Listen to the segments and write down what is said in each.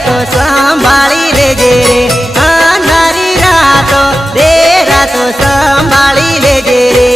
રાતો સંભાળી લેજે રે. અનારી રાતો રે રાતો સંભાળી લેજે રે.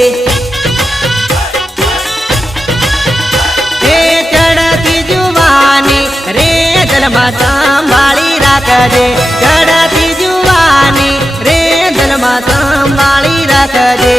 હે ચડતી જુવાની, રે જલમાં સંભાળી રાખજે. ચડતી જુવાની, રે જલમાં સંભાળી રાખજે.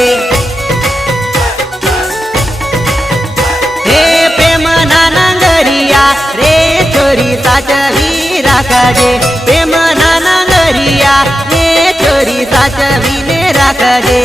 હે પ્રેમ નાના ગરિયા રે છોરી સાચવી રાખજે. પ્રેમ નાના દરિયા એ ચોરી સાચવીને રાખજે.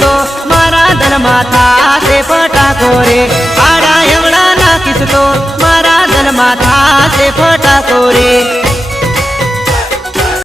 તો મારા ધનમાં થાશે ફટાકો રે આડા એવડા નાખીશ તો મારા ધનમાં થાશે ફટાકો રે